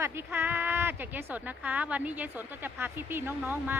วัสดีค่ะ จากยายสนนะคะ วันนี้ยายสนก็จะพาพี่ๆน้องๆมา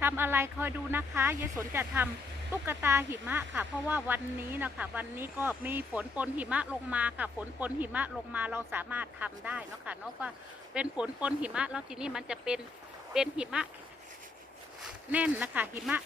ทำอะไรคอยดูนะคะยายสนจะทำตุ๊กตาหิมะค่ะ เพราะว่าวันนี้นะคะวันนี้ก็มีฝนปนหิมะลงมาค่ะ ฝนปนหิมะลงมาเราสามารถทำได้นะคะเนาะว่าเป็นฝนปนหิมะแล้วทีนี้มันจะเป็นเป็นหิมะ แน่นนะคะหิมะ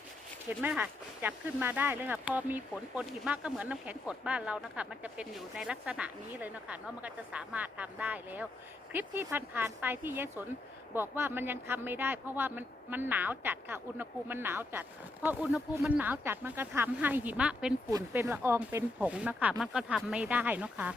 เห็นไหมคะจับขึ้นมาได้เลยค่ะ พอมีฝนปนหิมะก็เหมือนน้ำแข็งกดบ้านเรานะคะ มันจะเป็นอยู่ในลักษณะนี้เลยนะคะเนาะมันก็จะสามารถทำได้แล้ว คลิปที่ผ่านๆไปที่ยายสนบอกว่ามันยังทำไม่ได้ เพราะว่ามันมันหนาวจัดค่ะ อุณหภูมิมันหนาวจัดพออุณหภูมิมันหนาวจัดมันก็ทำให้หิมะเป็นฝุ่นเป็นละอองเป็นผงนะคะ มันก็ทำไม่ได้นะคะ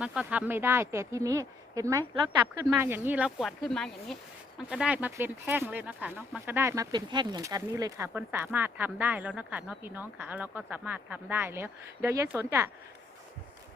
มันก็ทำไม่ได้ แต่ทีนี้เห็นไหมเราจับขึ้นมาอย่างนี้เรากวาดขึ้นมาอย่างนี้ มันก็ได้มาเป็นแท่งเลยนะคะเนาะมันก็ได้มาเป็นแท่งอย่างกันนี้เลยค่ะมันสามารถทำได้แล้วนะคะเนาะพี่น้องค่ะเราก็สามารถทำได้แล้ว เดี๋ยวยายสนจะ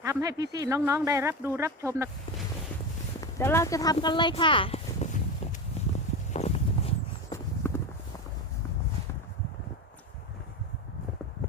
ทำให้พี่ๆน้องๆได้รับดูรับชมนะเดี๋ยวเราจะทำกันเลยค่ะ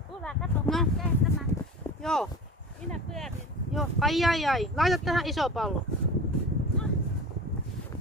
อุลาก็ตกมาแก้ขึ้นมา Joo, นี่นะเพื่อน joo. Ai ai ai. Laita tähän iso pallo.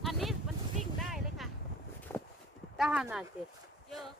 อันนี้มันกลิ้งได้เลยค่ะ Tähän näytti. เยอะ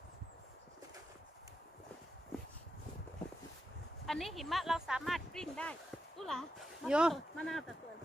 อันนี้หิมะเราสามารถกลิ้งได้อุลาโย่มะนาวตะตัวน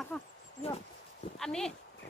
Aha. Joo. อันนี้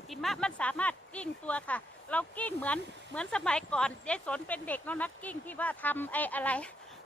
หิมะมันสามารถกลิ้งตัวค่ะ เรากลิ้งเหมือนเหมือนสมัยก่อนยายสนเป็นเด็กเนาะนักกลิ้งที่ว่าทำไอ้อะไร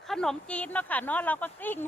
ขนมจีนเนาะค่ะเนาะเราก็กลิ้ง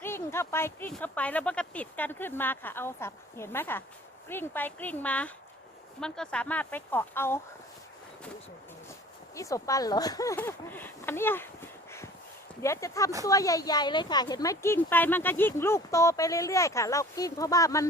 กลิ้งเข้าไปกลิ้งเข้าไปแล้วมันก็ติดกันขึ้นมาค่ะ เอาสับเห็นไหมค่ะ กลิ้งไปกลิ้งมา มันก็สามารถไปเกาะเอา อีโสปันเหรอ อันเนี้ยเดี๋ยวจะทำตัวใหญ่ ๆ เลยค่ะ เห็นไหมกิ้งไปมันก็ยิ่งลูกโตไปเรื่อยๆค่ะ เรากิ้งเพราะว่ามัน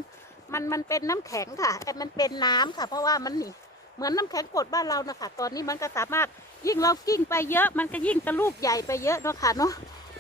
มันมันเป็นน้ำแข็งค่ะแต่มันเป็นน้ำค่ะ เพราะว่ามันนี่เหมือนน้ำแข็งกดบ้านเรานะคะ ตอนนี้มันก็สามารถยิ่งเรากิ้งไปเยอะ มันก็ยิ่งกระลูกใหญ่ไปเยอะเนาะค่ะเนาะ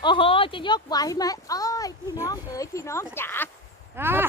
โอ้โห จะยกไหวไหมอ้อยพี่น้องเอ๋ยพี่น้องจ๋า Ah.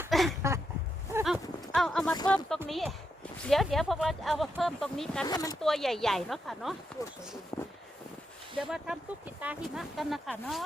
เอาเอามาเพิ่มตรงนี้ เดี๋ยวเดี๋ยวพวกเราจะเอามาเพิ่มตรงนี้กันให้มันตัวใหญ่ๆเนาะค่ะเนาะ เดี๋ยวมาทำตุ๊กตาหิมะกันนะคะเนาะ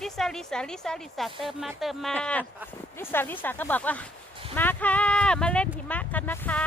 ลิซาลิซาลิซาลิซาเติมมาเติมมาลิซาลิซาก็บอกว่า มาค่ะ มาเล่นหิมะกันนะคะ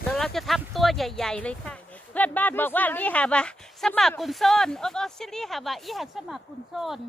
เดี๋ยวเรา จะทำตัวใหญ่ ๆ เลยค่ะ เพื่อนบ้านบอกว่าลี่หาบะสมัครกุนโซนโอ้โอ้ซิลี่หาบะอีหันสมัครกุนโซน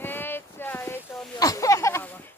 Ei, se ei se on jo.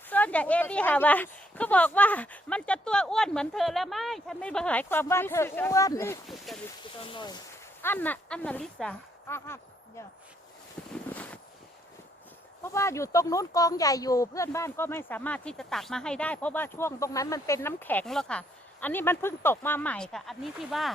โซนจากเอลี่หาบะเขาบอกว่ามันจะตัวอ้วนเหมือนเธอแล้วไหมฉันไม่หมายความว่าเธออ้วน Se on noin. อันน่ะอันน่ะลิซ่า Aha. Joo. เพราะว่าอยู่ตรงนู้นกองใหญ่อยู่เพื่อนบ้านก็ไม่สามารถที่จะตักมาให้ได้ เพราะว่าช่วงตรงนั้นมันเป็นน้ำแข็งแล้วค่ะ อันนี้มันเพิ่งตกมาใหม่ค่ะ อันนี้ที่ว่า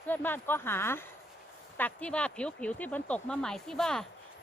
เพื่อนบ้านก็หา ตักที่ว่าผิวๆที่มันตกมาใหม่ที่ว่า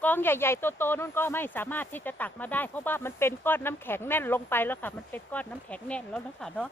กองใหญ่ๆโตๆนู้นก็ไม่สามารถที่จะตักมาได้ เพราะว่ามันเป็นก้อนน้ำแข็งแน่นลงไปแล้วค่ะ มันเป็นก้อนน้ำแข็งแน่นแล้วนะคะเนาะ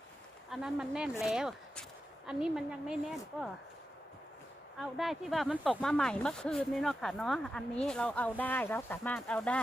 อันนั้นมันแน่นแล้ว อันนี้มันยังไม่แน่นก็ เอาได้ที่ว่ามันตกมาใหม่เมื่อคืนนี่เนาะค่ะเนาะอันนี้เราเอาได้เราสามารถเอาได้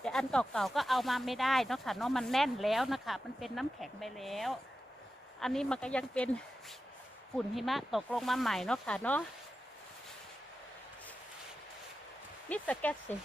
แต่อันเก่าๆก็เอามาไม่ได้เนาะค่ะเนาะมันแน่นแล้วนะคะ มันเป็นน้ำแข็งไปแล้ว อันนี้มันก็ยังเป็นฝุ่นหิมะตกลงมาใหม่เนาะค่ะเนาะมิสแกตสิ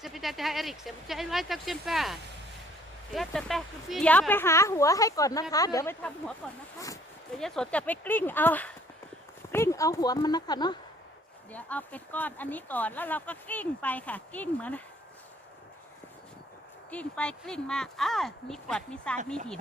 Se pitää tehdä erikseen, mutta se ei laitaako sen päähän? แล้วจะไปเดี๋ยวไปหาหัวให้ก่อนนะคะ เดี๋ยวไปทำหัวก่อนนะคะ เดี๋ยวยายสดจะไปกลิ้งเอา กลิ้งเอาหัวมันนะคะเนาะ เดี๋ยวเอาเป็นก้อนอันนี้ก่อนแล้วเราก็กลิ้งไปค่ะ กลิ้งเหมือน กลิ้งไปกลิ้งมา อ้ามีกรวดมีทรายมีหิน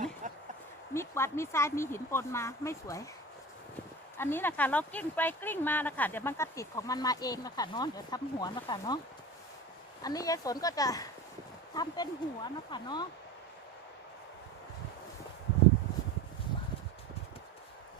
มีกรวดมีทรายมีหินปนมาไม่สวย อันนี้นะคะเรากลิ้งไปกลิ้งมานะคะเดี๋ยวมันก็ติดของมันมาเองนะคะเนาะเดี๋ยวทำหัวนะคะเนาะอันนี้ยายสนก็จะทำเป็นหัวนะคะเนาะ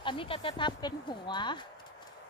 อันนี้ก็จะทำเป็นหัว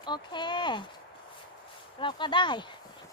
โอเค เราก็ได้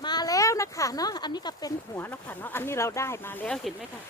มาแล้วนะคะเนาะอันนี้ก็เป็นหัวเนาะค่ะเนาะอันนี้เราได้มาแล้วเห็นไหมคะ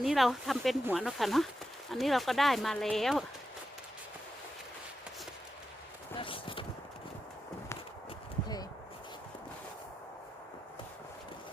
นนี้เราทำเป็นหัวเนาะค่ะเนาะ อันนี้เราก็ได้มาแล้ว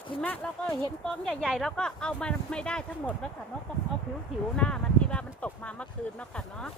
เห็นไหมเราก็เห็นกองใหญ่ๆเราก็เอามาไม่ได้ทั้งหมดแล้วค่ะเนาะก็เอาผิวผิวหน้ามันที่ว่ามันตกมาเมื่อคืนเนาะค่ะเนาะ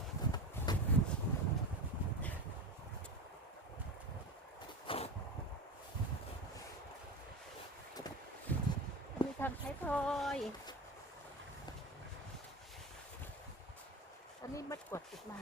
มีทางใช้ทอย อั นนี้มัดกวดติดมา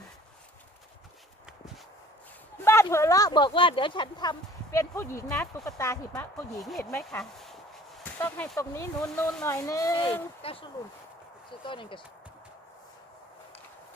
บ้านหัวเราะบอกว่า เดี๋ยวฉันทำเป็นผู้หญิงนะตุ๊กตาหิมะผู้หญิงเห็นไหมคะต้องให้ตรงนี้นูนๆหน่อยนึง Hei, tässä on lunta. Se toinen käsi.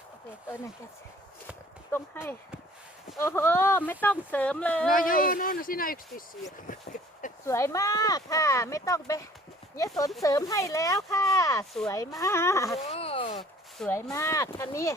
โอเคตัวไหนจะต้องให้ โอ้โห ไม่ต้องเสริมเลย No joo, no, no siinä yksi tissi jo. สวยมากค่ะ ไม่ต้องไปเยสนเสริมให้แล้วค่ะ สวยมาก Joo. ส วยมากคันนี้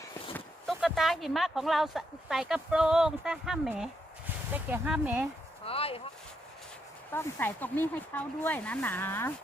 ตุ๊กตาหิมะของเราใส่กระโปรงแต่ห้ามแหมแต่เกี่ยวห้าแหม Ai, ha. ต้องใส่ตรงนี้ให้เขาด้วยนะหนา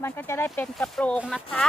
มันก็จะได้เป็นกระโปรงนะคะ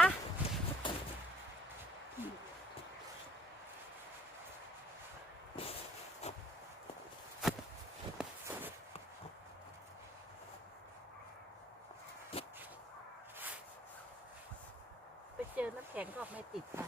ไปเจอน้ำแข็งก็ไม่ติดค่ะ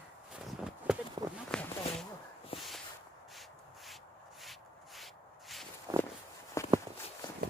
มันเป็นขุนน้ำแข็งไปแล้ว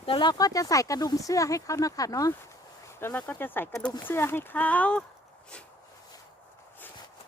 เดี๋ยวเราก็จะใส่กระดุมเสื้อให้เขานะคะเนาะเดี๋ยวเราก็จะใส่กระดุมเสื้อให้เขา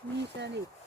Niissä niitä.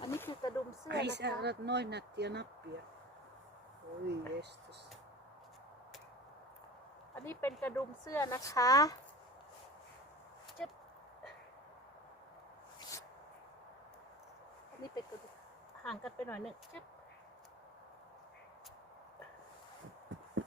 อันนี้คือกระดุมเสื้อ Ai นะ sä คะ otat noin nättiä nappia. Oi jestas. อันนี้เป็นกระดุมเสื้อนะคะจึ๊บอันนี้เป็นกระดุมห่างกันไปหน่อยหนึ่งจึ๊บ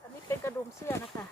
นนี้เป็นกระดุมเสื้อนะคะ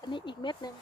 อันนี้อีกเม็ดหนึ่ง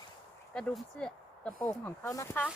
กระดุมเสื้อกระโปรงของเขานะคะ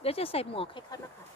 เดี๋ยวจะใส่หมวกให้เขานะคะ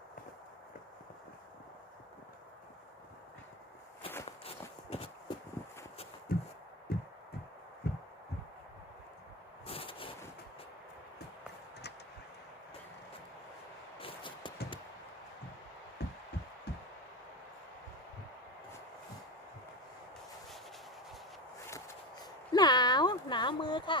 หนาว หนาว มือค่ะ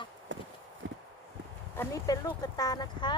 อันนี้เป็นลูกกระตานะคะ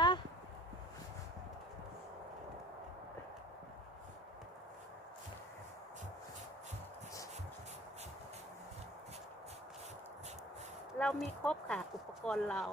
เรามีครบค่ะ อุปกรณ์เรา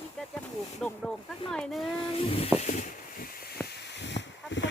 นี่ก็จะหมูกโด่งๆสักหน่อยนึง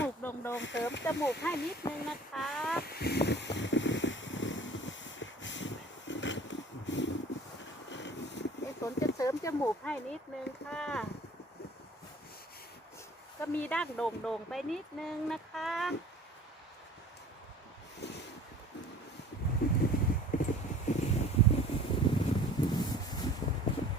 มูกโด่งๆเสริมจมูกให้นิดนึงนะคะไอ้สนจะเสริมจมูกให้นิดนึงค่ะ ก็มีด้านโด่งๆไปนิดนึงนะคะ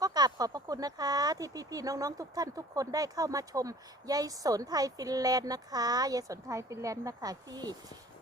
ก็กราบขอบพระ คุณนะคะ ที่พี่ๆน้องๆทุกท่านทุกคนได้เข้ามาชมยายสนไทยฟินแลนด์นะคะยายสนไทยฟินแลนด์นะคะที่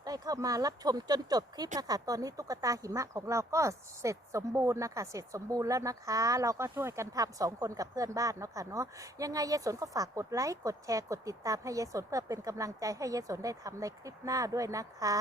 ได้เข้ามารับชมจนจบคลิปนะคะ ตอนนี้ตุ๊กตาหิมะของเราก็เสร็จสมบูรณ์นะคะ เสร็จสมบูรณ์แล้วนะคะ เราก็ช่วยกันทำสองคนกับเพื่อนบ้านเนาะค่ะเนาะ ยังไงยายสนก็ฝากกดไลค์ กดแชร์ กดติดตามให้ยายสนเพื่อเป็นกำลังใจให้ยายสนได้ทำในคลิปหน้าด้วยนะคะ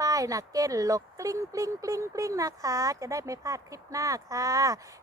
ป้ายนักเก็ตหลกกลิ้งกลิ้งกลิ้งกลิ้งนะคะ จะได้ไม่พลาดคลิปหน้าค่ะ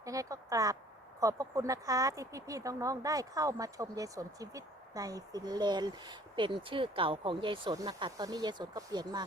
ยังไงก็กราบ ขอบพระคุณนะคะที่พี่ๆน้องๆได้เข้ามาชมยายสนชีวิตในฟินแลนด์เป็นชื่อเก่าของยายสนนะคะ ตอนนี้ยายสนก็เปลี่ยนมา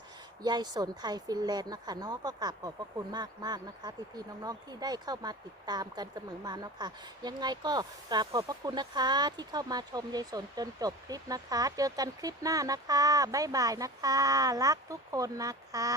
ยายสนไทยฟินแลนด์นะคะเนาะก็กราบขอบพระคุณมากๆนะคะพี่ๆน้องๆที่ได้เข้ามาติดตามกันเสมอมาเนาะค่ะยังไงก็กราบขอบพระคุณนะคะ ที่เข้ามาชมยายสนจนจบคลิปนะคะ เจอกันคลิปหน้านะคะบ๊ายบายนะคะ รักทุกคนนะคะ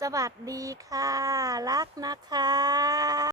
สวัสดีค่ะ รักนะคะ